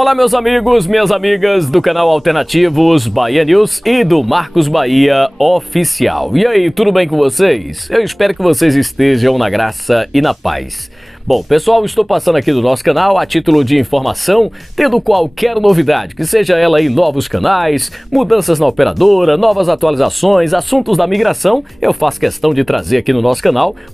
Olá, meus amigos, minhas amigas do canal Alternativos Bahia News e do Marcos Bahia Oficial. E aí, tudo bem com vocês? Eu espero que vocês estejam na graça e na paz. Bom, pessoal, estou passando aqui do nosso canal a título de informação, tendo qualquer novidade, que seja ela aí novos canais, mudanças na operadora, novas atualizações, assuntos da migração, eu faço questão de trazer aqui no nosso canal,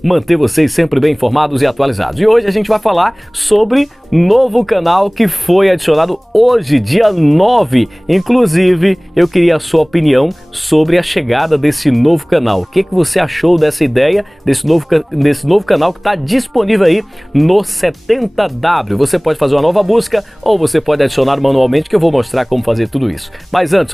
manter vocês sempre bem informados e atualizados. E hoje a gente vai falar sobre novo canal que foi adicionado hoje, dia 9. Inclusive, eu queria a sua opinião sobre a chegada desse novo canal. O que, que você achou dessa ideia, desse novo, desse novo canal que está disponível aí no 70W. Você pode fazer uma nova busca ou você pode adicionar manualmente que eu vou mostrar como fazer tudo isso. Mas antes,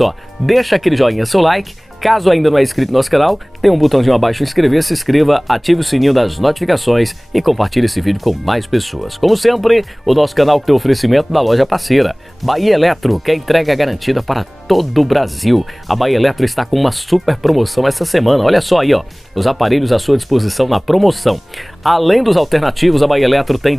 ó, deixa aquele joinha, seu like, Caso ainda não é inscrito no nosso canal, tem um botãozinho abaixo inscrever, se inscreva, ative o sininho das notificações e compartilhe esse vídeo com mais pessoas. Como sempre, o nosso canal tem oferecimento da loja parceira, Bahia Eletro, que é entrega garantida para todo o Brasil. A Bahia Eletro está com uma super promoção essa semana. Olha só aí, ó, os aparelhos à sua disposição na promoção. Além dos alternativos, a Bahia Eletro tem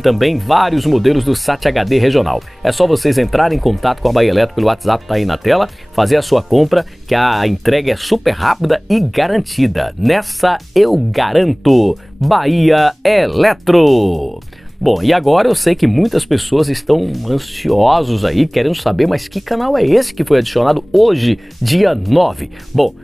também vários modelos do SAT HD regional. É só vocês entrarem em contato com a Bahia Eletro pelo WhatsApp, tá aí na tela, fazer a sua compra, que a entrega é super super rápida e garantida. Nessa eu garanto. Bahia Eletro. Bom, e agora eu sei que muitas pessoas estão ansiosos aí, querendo saber, mas que canal é esse que foi adicionado hoje, dia 9? Bom,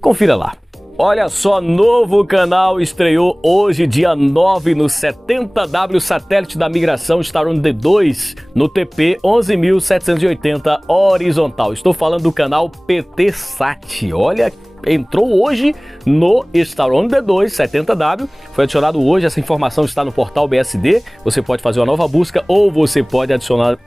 confira lá. Olha só, novo canal estreou hoje, dia 9, no 70W Satélite da Migração Star on D2, no TP 11.780 horizontal. Estou falando do canal PT Sat. Olha entrou hoje no Star on D2 70W. Foi adicionado hoje, essa informação está no portal BSD. Você pode fazer uma nova busca ou você pode adicionar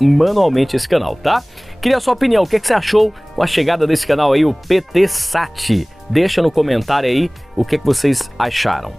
manualmente esse canal, tá? Queria a sua opinião, o que, é que você achou com a chegada desse canal aí, o PT Sat? Deixa no comentário aí o que, que vocês acharam.